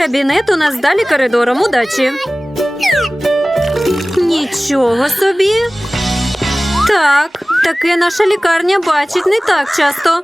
Кабінет у нас далі коридором. Удачі. Нічого собі. Так, таке наша лікарня бачить не так часто.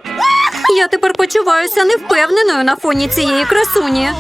Я тепер почуваюся невпевненою на фоні цієї красуні.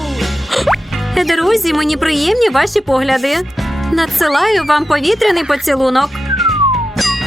Друзі, мені приємні ваші погляди. Надсилаю вам повітряний поцілунок.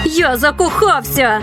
Я закохався.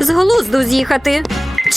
З глузду з'їхати.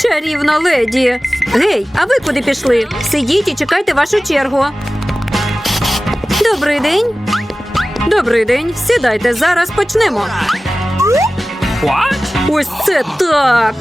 Чарівна леді. Гей, а ви куди пішли? Сидіть і чекайте вашу чергу. Добрий день. Добрий день. Сідайте, зараз почнемо. What? Ось це так.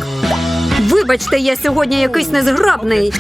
Вибачте, я сьогодні якийсь незграбний.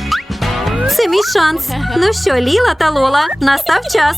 Це мій шанс. Ну що, Ліла та Лола, настав час.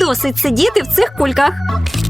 Досить сидіти в цих кульках.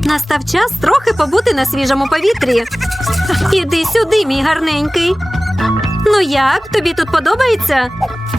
Настав час трохи побути на свіжому повітрі. Іди сюди, мій гарненький. Ну як, тобі тут подобається?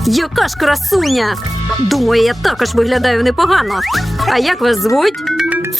Яка ж красуня! Думаю, я також виглядаю непогано. А як вас звуть?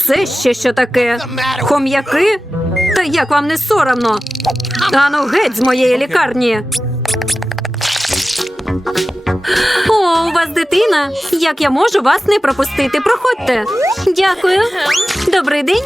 Це ще що таке? Хом'яки? Та як вам не соромно? Ану геть з моєї лікарні. О, у вас дитина. Як я можу вас не пропустити? Проходьте. Дякую. Добрий день.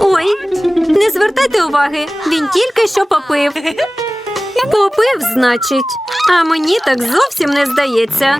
Ой, не звертайте уваги. Він тільки що попив. Попив, значить. А мені так зовсім не здається.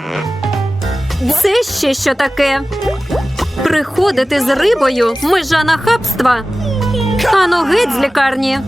Це ще що таке? Приходити з рибою межа нахабства. Ану геть з лікарні.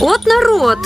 От народ.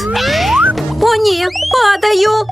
О, ні, падаю.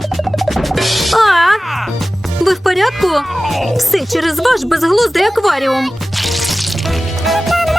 А, ви в порядку? Все через ваш безглуздий акваріум.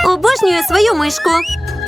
Обожнюю свою мишку,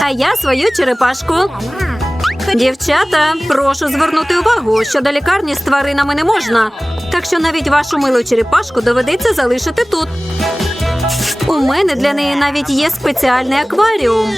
а я свою черепашку. Дівчата, прошу звернути увагу, що до лікарні з тваринами не можна. Так що навіть вашу милу черепашку доведеться залишити тут. У мене для неї навіть є спеціальний акваріум.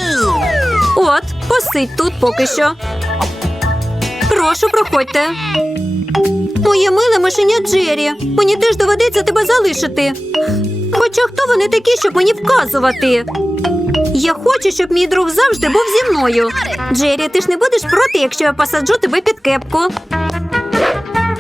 От, посидь тут поки що. Прошу, проходьте. Моє миле мишеня Джері. Мені теж доведеться тебе залишити. Хоча хто вони такі, щоб мені вказувати? Я хочу, щоб мій друг завжди був зі мною. Джері, ти ж не будеш проти, якщо я посаджу тебе під кепку.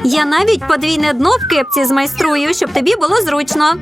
Я навіть подвійне дно в кепці змайструю, щоб тобі було зручно.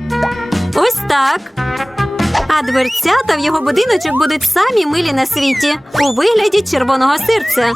Ось так. А дверцята в його будиночок будуть самі милі на світі у вигляді червоного серця.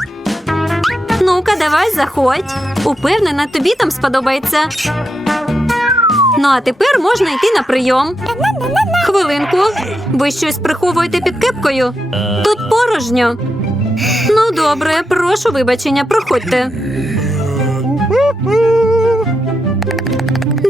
Ну-ка, давай, заходь. Упевнена, тобі там сподобається. Ну, а тепер можна йти на прийом. Хвилинку. Ви щось приховуєте під кепкою? Тут порожньо. Ну, добре, прошу вибачення, проходьте.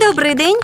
Добрий день.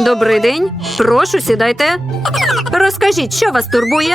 Добрий день. Прошу, сідайте. Розкажіть, що вас турбує?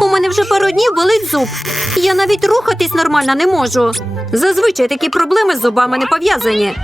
У мене вже пару днів болить зуб. Я навіть рухатись нормально не можу. Зазвичай такі проблеми з зубами не пов'язані.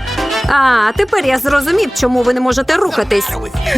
А, тепер я зрозумів, чому ви не можете рухатись.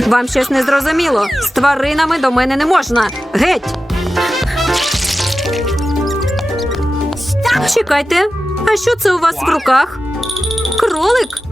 Вам щось не зрозуміло. З тваринами до мене не можна. Геть. Чекайте, а що це у вас в руках? Кролик?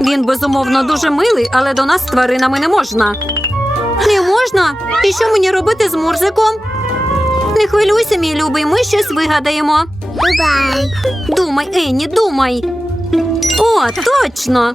Він безумовно дуже милий, але до нас з тваринами не можна. Не можна? І що мені робити з Мурзиком? Не хвилюйся, мій любий, ми щось вигадаємо. Думай, Енні, думай. О, точно.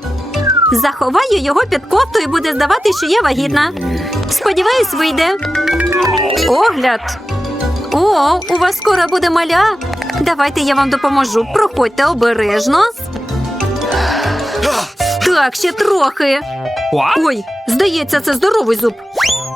Заховаю його під кофту і буде здавати, що я вагітна. Сподіваюсь, вийде. Огляд. О, у вас скоро буде маля. Давайте я вам допоможу. Проходьте обережно. Так, ще трохи. Ой, здається, це здоровий зуб.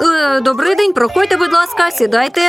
Е, добрий день, проходьте, будь ласка, сідайте.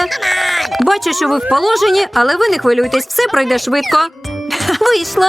Бачу, що ви в положенні, але ви не хвилюйтесь, все пройде швидко. Вийшло.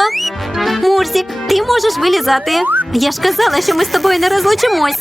Мурзік, ти можеш вилізати. Я ж казала, що ми з тобою не розлучимось.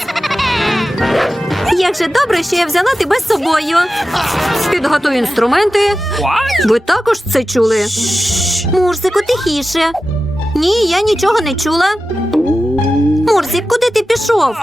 Як же добре, що я взяла тебе з собою. Підготуй інструменти. Ви також це чули? Мурзику, тихіше. Ні, я нічого не чула. Мурзик, куди ти пішов?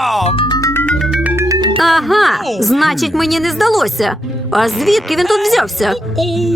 Ага, значить, мені не здалося. А звідки він тут взявся?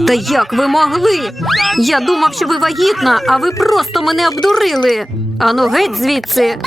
Та як ви могли? Я думав, що ви вагітна, а ви просто мене обдурили. Ану геть звідси.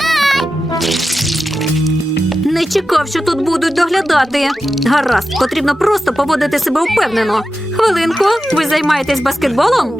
Не чекав, що тут будуть доглядати. Гаразд, потрібно просто поводити себе впевнено. Хвилинку, ви займаєтесь баскетболом?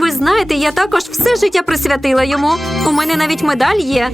Ви знаєте, я також все життя присвятила йому. У мене навіть медаль є.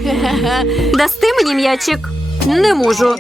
Дасти мені м'ячик? Не можу.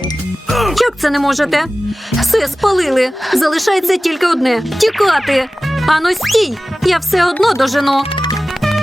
Як це не можете? Все спалили. Залишається тільки одне тікати. Ану стій! Я все одно дожену.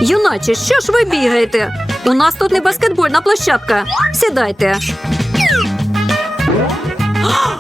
Юначе, що ж ви бігаєте? У нас тут не баскетбольна площадка. Сідайте.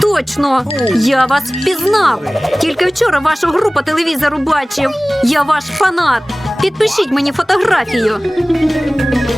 Точно! Я вас впізнав. Тільки вчора вашу гру по телевізору бачив. Я ваш фанат. Підпишіть мені фотографію.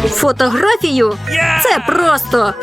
Фотографію? Це просто.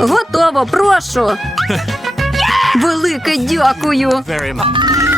Готово, прошу. Велике дякую.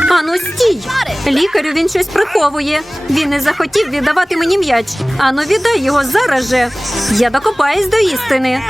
Ану, стій! Лікарю він щось приховує. Він не захотів віддавати мені м'яч. Ану, віддай його зараз же. Я докопаюсь до істини.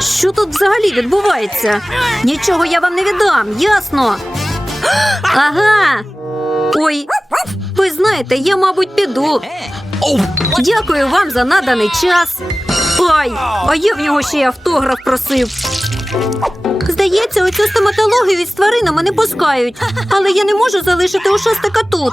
Що тут взагалі відбувається? Нічого я вам не віддам, ясно? Ага. Ой, ви знаєте, я, мабуть, піду. Дякую вам за наданий час. Ой, а я в нього ще й автограф просив. Здається, оцю стоматологію з тваринами не пускають, але я не можу залишити ушастика тут.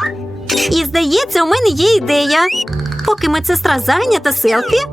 І здається, у мене є ідея. Поки медсестра зайнята селфі,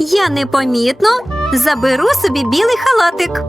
я непомітно заберу собі білий халатик.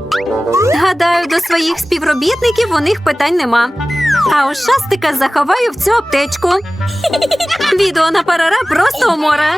Гадаю, до своїх співробітників у них питань нема. А ушастика заховаю в цю аптечку. Відео на парара просто умора.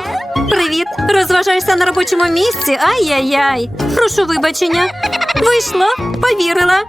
Привіт! Розважаєшся на робочому місці? Ай-яй-яй. Прошу вибачення. Вийшло, повірила.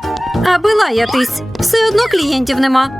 Аби лаятись, все одно клієнтів нема.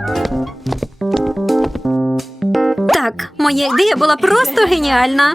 Так, моя ідея була просто геніальна.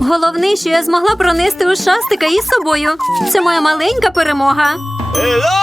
Головне, що я змогла пронести ушастика із собою. Це моя маленька перемога.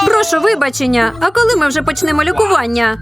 Прошу вибачення, а коли ми вже почнемо лікування?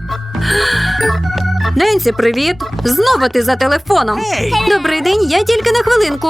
Ненсі, привіт! Знову ти за телефоном. Добрий день, я тільки на хвилинку.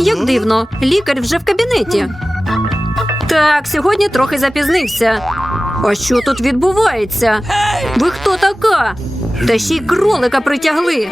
Як дивно, лікар вже в кабінеті. Так, сьогодні трохи запізнився. А що тут відбувається? Ви хто така? Та ще й кролика притягли.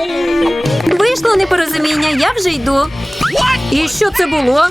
Вийшло непорозуміння, я вже йду. І що це було?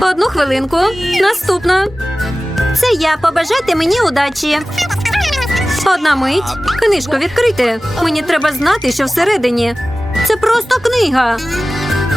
Одну хвилинку. Наступна. Це я. Побажайте мені удачі. Одна мить. Книжку відкрити. Мені треба знати, що всередині. Це просто книга.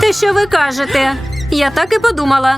Те, що ви кажете. Я так і подумала.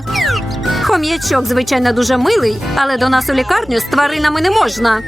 Хом'ячок, звичайно, дуже милий, але до нас у лікарню з тваринами не можна.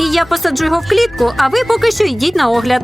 І я посаджу його в клітку, а ви поки що йдіть на огляд.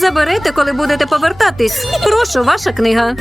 Заберете, коли будете повертатись. Прошу, ваша книга.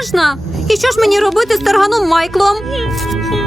Можна. І що ж мені робити з тарганом Майклом?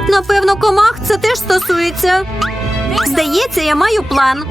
Напевно, комах це теж стосується. Здається, я маю план.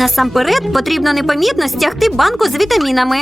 Насамперед потрібно непомітно стягти банку з вітамінами.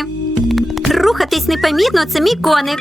Рухатись непомітно це мій коник.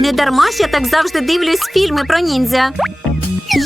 Не дарма ж я так завжди дивлюсь фільми про ніндзя.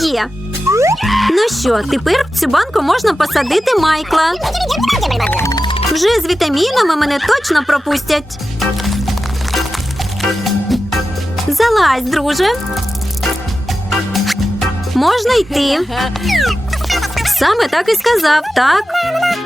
Є. Ну що, тепер в цю банку можна посадити Майкла. Вже з вітамінами мене точно пропустять. Залазь, друже. Можна йти. Саме так і сказав, так?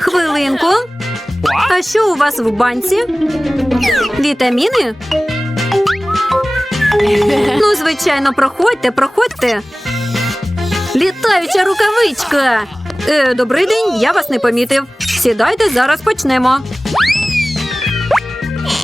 Хвилинку. А що у вас в банці? Вітаміни? Ну, звичайно, проходьте, проходьте. Літаюча рукавичка. Е, добрий день, я вас не помітив. Сідайте, зараз почнемо.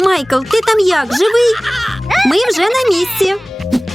Майкл, ти там як? Живий? Ми вже на місці.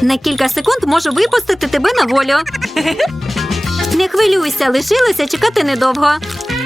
На кілька секунд можу випустити тебе на волю. Не хвилюйся, лишилося чекати недовго.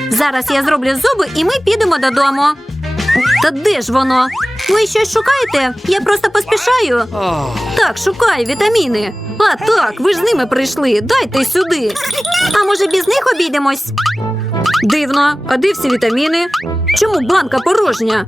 Зараз я зроблю зуби і ми підемо додому. Та де ж воно? Ви щось шукаєте? Я просто поспішаю. Так, шукаю вітаміни. А так, ви ж з ними прийшли. Дайте сюди. А може без них обійдемось? Дивно, а де всі вітаміни? Чому банка порожня?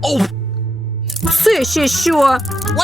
Це ще що?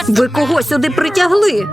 Ви кого сюди притягли?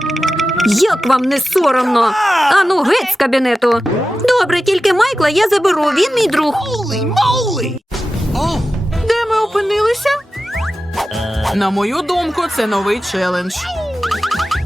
Як вам не соромно? Ану, геть з кабінету. Добре, тільки Майкла я заберу. Він мій друг. Де ми опинилися? На мою думку, це новий челендж.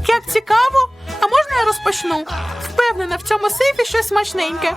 Як цікаво, а можна я розпочну? Впевнена, в цьому сейфі щось смачненьке.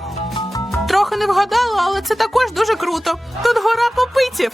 Трохи не вгадала, але це також дуже круто. Тут гора попитів.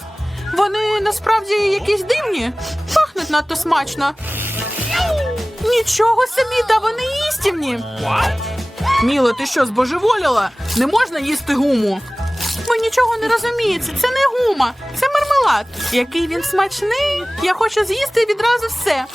Вони насправді якісь дивні. Пахнуть надто смачно. Нічого собі, та вони їстівні. Міло, ти що, збожеволіла? Не можна їсти гуму. Ви нічого не розумієте. Це не гума, це мармелад. Який він смачний. Я хочу з'їсти відразу все.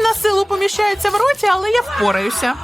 На силу поміщається в роті, але я впораюся.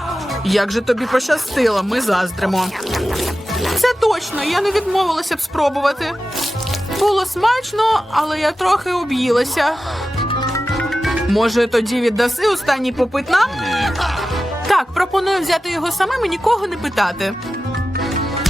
Як же тобі пощастило, ми заздримо. Це точно, я не відмовилася б спробувати. Було смачно, але я трохи об'їлася. Може, тоді віддаси останній попит нам? Так, пропоную взяти його самим і нікого не питати.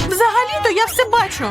Взагалі-то я все бачу.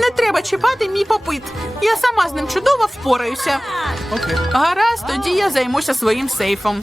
Не треба чіпати мій попит. Я сама з ним чудово впораюся. Гаразд, тоді я займуся своїм сейфом.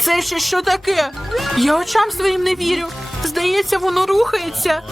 Це ще що таке? Я очам своїм не вірю. Здається, воно рухається.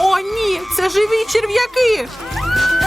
О, ні, це живі черв'яки.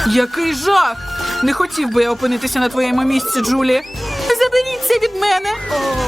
Який жах! Не хотів би я опинитися на твоєму місці, Джулі. Заберіть це від мене.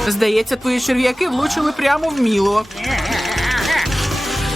Здається, твої черв'яки влучили прямо в міло.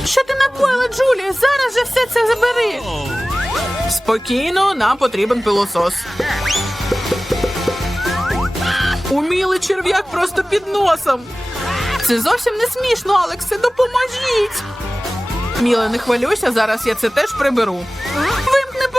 Що ти накоїла, Джулі? Зараз же все це забери. Спокійно, нам потрібен пилосос. Умілий черв'як просто під носом. Це зовсім не смішно, Алексе, допоможіть. Міле, не хвилюйся, зараз я це теж приберу.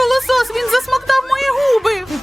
Пилосос, він засмоктав мої губи.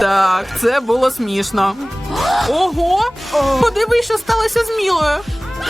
Так, це було смішно. Ого! Подиви, що сталося з Мілою.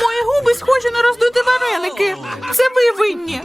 Мої губи схожі на роздуті вареники. Це ви винні.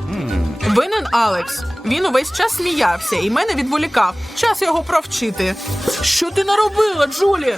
Винен Алекс. Він увесь час сміявся і мене відволікав. Час його провчити. Що ти наробила, Джулі?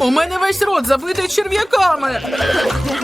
У мене весь рот забитий черв'яками.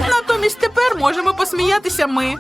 Натомість тепер можемо посміятися ми.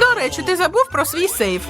До речі, ти забув про свій сейф.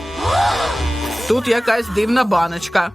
Тут якась дивна баночка.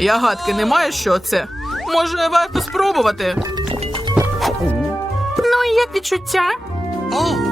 Я гадки не маю, що це. Може, варто спробувати. Ну і як відчуття?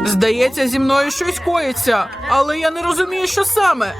Здається, зі мною щось коїться, але я не розумію, що саме.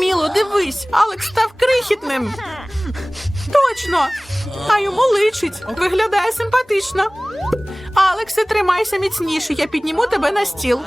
Міло, дивись, Алекс став крихітним. Точно. А йому личить. Виглядає симпатично. Алексе, тримайся міцніше, я підніму тебе на стіл.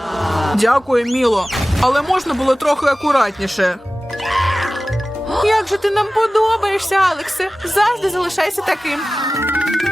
Дякую, Міло. Але можна було трохи акуратніше. Як же ти нам подобаєшся, Алексе? Завжди залишайся таким.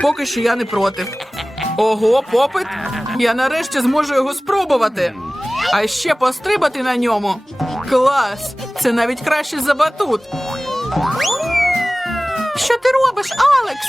Поки що я не проти. Ого, попит. Я нарешті зможу його спробувати. А ще пострибати на ньому. Клас! Це навіть краще за батут. Що ти робиш, Алекс?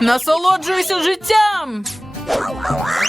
Насолоджуйся життям.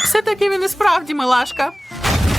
Все таки він і справді милашка.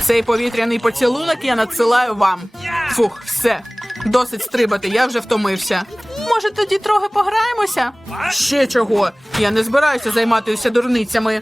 Цей повітряний поцілунок я надсилаю вам. Фух, все. Досить стрибати, я вже втомився. Може, тоді трохи пограємося? Ще чого? Я не збираюся займатися дурницями.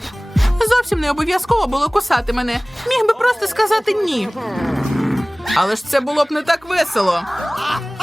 Зовсім не обов'язково було кусати мене. Міг би просто сказати ні. Але ж це було б не так весело.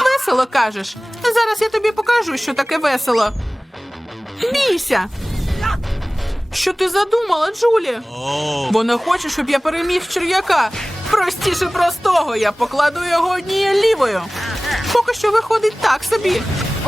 Весело кажеш. Зараз я тобі покажу, що таке весело. Бійся. Що ти задумала, Джулі? Вона хоче, щоб я переміг черв'яка. Простіше простого, я покладу його однією лівою. Поки що виходить так собі.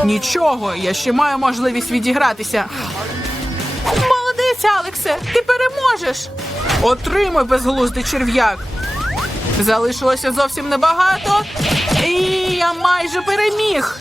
Нічого, я ще маю можливість відігратися. Молодець, Алексе, ти переможеш. Отримай безглуздий черв'як. Залишилося зовсім небагато. І я майже переміг.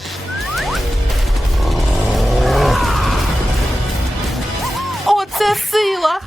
Оце сила!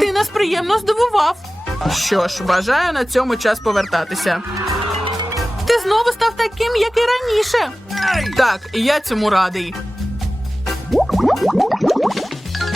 Ти нас приємно здивував. Що ж, бажаю на цьому час повертатися. Ти знову став таким, як і раніше. Так, і я цьому радий.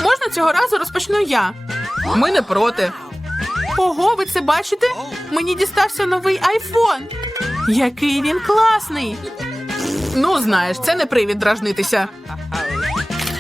Можна цього разу розпочну я. Ми не проти. Ого, ви це бачите? Мені дістався новий айфон. Який він класний. Ну, знаєш, це не привід дражнитися.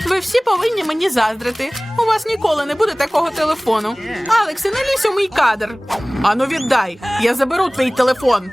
Ви всі повинні мені заздрити. У вас ніколи не буде такого телефону. Алексе, не лізь у мій кадр. Ану, віддай. Я заберу твій телефон.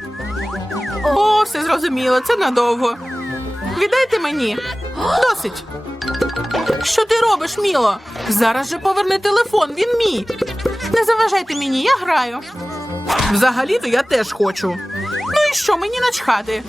О, все зрозуміло, це надовго. Віддайте мені. Досить. Що ти робиш, Міло? Зараз же поверни телефон, він мій. Не заважайте мені, я граю. Взагалі-то я теж хочу. Ну і що, мені начхати?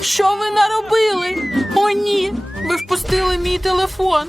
Що ви наробили? О, ні. Ви впустили мій телефон.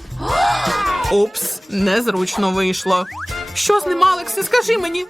Упс, незручно вийшло. Що з ним, Алексе, скажи мені.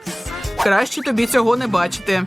Краще тобі цього не бачити.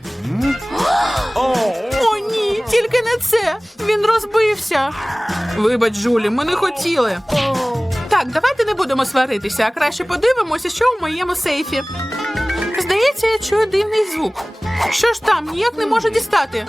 О, ні, тільки не це. Він розбився. Вибач, Жулі, ми не хотіли. Так, давайте не будемо сваритися, а краще подивимося, що в моєму сейфі. Здається, я чую дивний звук. Що ж там, ніяк не можу дістати.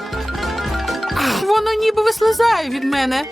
Воно ніби вислизає від мене.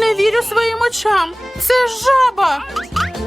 Не вірю своїм очам. Це жаба.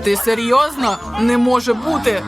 Ти серйозно? Не може бути.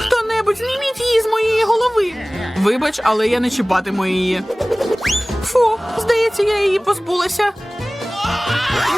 Хто-небудь зніміть її з моєї голови. Вибач, але я не чіпатиму її. Фу, здається, я її позбулася.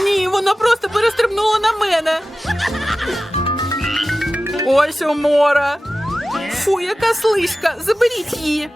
Ні, вона просто перестрибнула на мене. Ось умора. Фу, яка слизька. Заберіть її.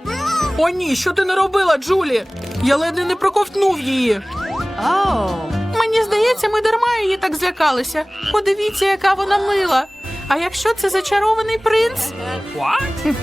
О, ні, що ти не робила, Джулі? Я ледве не проковтнув її. Мені здається, ми дарма її так злякалися. Подивіться, яка вона мила. А якщо це зачарований принц?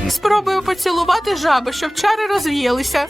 Спробую поцілувати жаби, щоб чари розвіялися.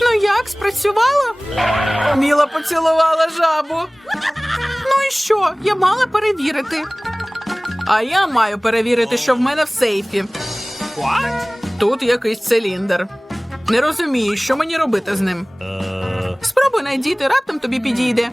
Ну як, спрацювало? Міла поцілувала жабу. Ну і що? Я мала перевірити. А я маю перевірити, що в мене в сейфі. What? Тут якийсь циліндр. Не розумію, що мені робити з ним. Спробуй найдіти, раптом тобі підійде.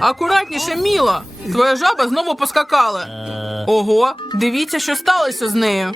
Акуратніше, Міло. Твоя жаба знову поскакала. Ого, дивіться, що сталося з нею.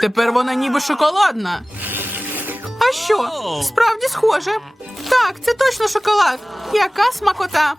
Тепер вона ніби шоколадна. А що? Справді схоже. Так, це точно шоколад. Яка смакота.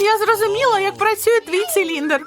Я зрозуміла, як працює твій циліндр.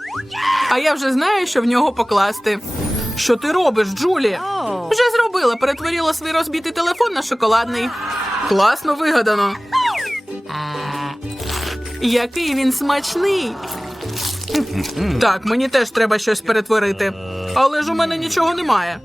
А я вже знаю, що в нього покласти. Що ти робиш, Джулі? Вже зробила, перетворила свій розбитий телефон на шоколадний. Класно вигадано. Який він смачний. Так, мені теж треба щось перетворити. Але ж у мене нічого немає.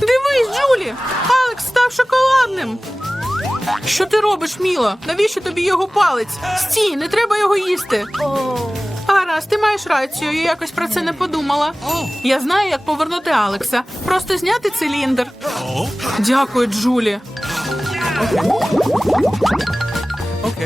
Дивись, Джулі! Алекс став шоколадним. Що ти робиш, Міло? Навіщо тобі його палець? Стій, не треба його їсти. Гаразд, ти маєш рацію, я якось про це не подумала. Я знаю, як повернути Алекса. Просто зняти циліндр. Дякую, Джулі.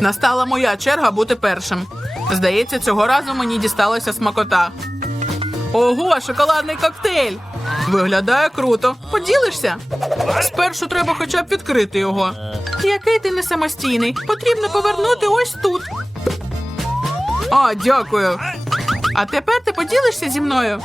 Настала моя черга бути першим. Здається, цього разу мені дісталася смакота. Ого, шоколадний коктейль! Виглядає круто. Поділишся? Спершу треба хоча б відкрити його. Який ти не самостійний? Потрібно повернути ось тут. А, дякую. А тепер ти поділишся зі мною?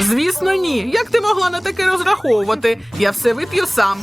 Звісно, ні. Як ти могла на таке розраховувати? Я все вип'ю сам.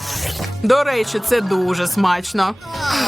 До речі, це дуже смачно.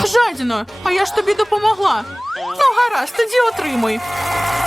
Жадіно, а я ж тобі допомогла. Ну, гаразд, тоді отримуй.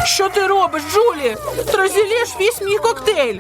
Що ти робиш, Джулі? Ти розділиш весь мій коктейль.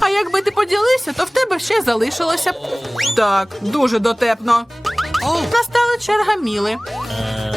А якби ти поділився, то в тебе ще залишилося б. Так, дуже дотепно. Настала черга Міли.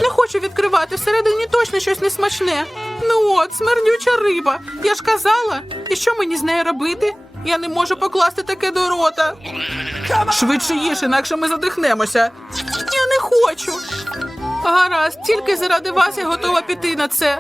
Не хочу відкривати, всередині точно щось несмачне. Ну от, смердюча риба. Я ж казала. І що мені з нею робити? Я не можу покласти таке до рота. Швидше їж, інакше ми задихнемося. Я не хочу. Гаразд, тільки заради вас я готова піти на це.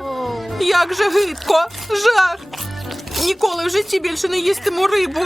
Як же гидко, жах. Ніколи в житті більше не їстиму рибу.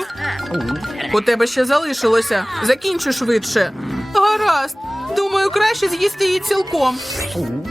У тебе ще залишилося. Закінчу швидше. Гаразд. Думаю, краще з'їсти її цілком.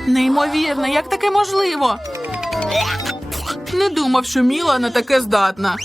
Неймовірно, як таке можливо? Не думав, що Міла на таке здатна.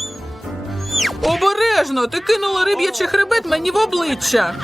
Обережно, ти кинула риб'ячий хребет мені в обличчя.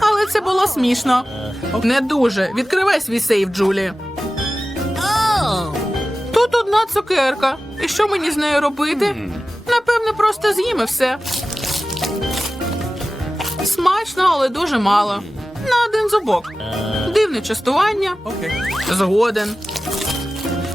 Але це було смішно. Не дуже. Відкривай свій сейф, Джулі. Тут одна цукерка. І що мені з нею робити? Напевне, просто з'їм все. Смачно, але дуже мало. На один зубок. Дивне частування. Згоден.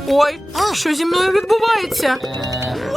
Ой, що зі мною відбувається?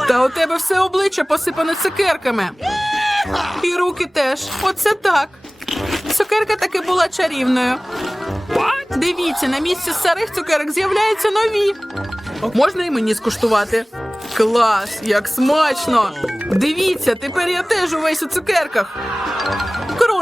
Та у тебе все обличчя посипане цукерками. І руки теж. Оце так. Цукерка таки була чарівною. Дивіться, на місці старих цукерок з'являються нові. Можна і мені скуштувати? Клас, як смачно! Дивіться, тепер я теж увесь у цукерках.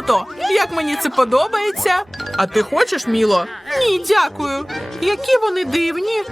Круто! Як мені це подобається? А ти хочеш, Міло? Ні, дякую. Які вони дивні.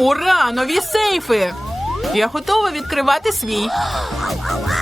Ура! Нові сейфи! Я готова відкривати свій.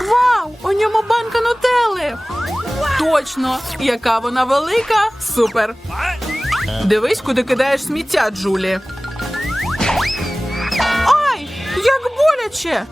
Вау! У ньому банка нутелли! Точно! Яка вона велика! Супер! Дивись, куди кидаєш сміття, Джулі. Боляче!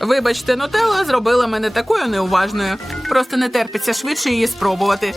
Вибачте, нутелла зробила мене такою неуважною. Просто не терпиться швидше її спробувати.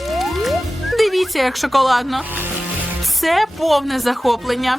Дивіться, як шоколадно. Це повне захоплення.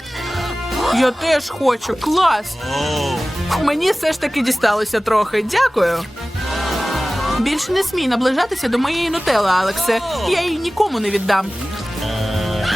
Я теж хочу. Клас. Мені все ж таки дісталося трохи. Дякую. Більше не смій наближатися до моєї нутели, Алексе. Я її нікому не віддам.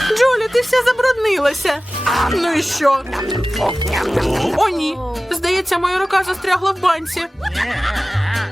Джолі, ти вся забруднилася. Ну і що? О, ні. Здається, моя рука застрягла в банці.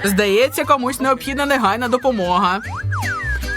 Здається, комусь необхідна негайна допомога.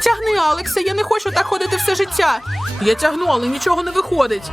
Тягни, Алексе, я не хочу так ходити все життя. Я тягну, але нічого не виходить.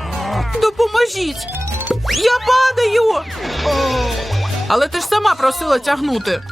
Допоможіть! Я падаю! Але ти ж сама просила тягнути.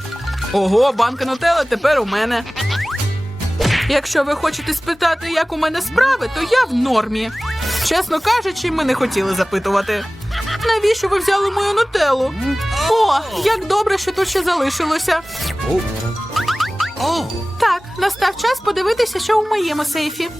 Ого, банка нутелла тепер у мене. Якщо ви хочете спитати, як у мене справи, то я в нормі. Чесно кажучи, ми не хотіли запитувати. Навіщо ви взяли мою нутеллу? О, як добре, що тут ще залишилося. Так, настав час подивитися, що у моєму сейфі.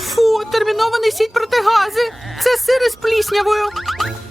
Фу, терміново несіть протигази. Це сир із пліснявою.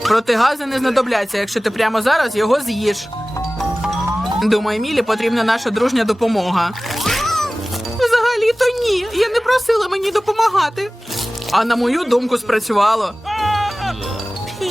Протигази не знадобляться, якщо ти прямо зараз його з'їш. Думаю, Мілі потрібна наша дружня допомога. Взагалі-то ні. Я не просила мені допомагати. А на мою думку спрацювало.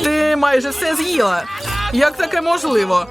Ти майже все з'їла. Як таке можливо?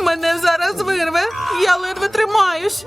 Мене зараз вирве. Я ледве тримаюсь.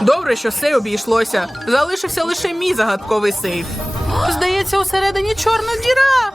Добре, що все обійшлося. Залишився лише мій загадковий сейф. Здається, усередині чорна діра.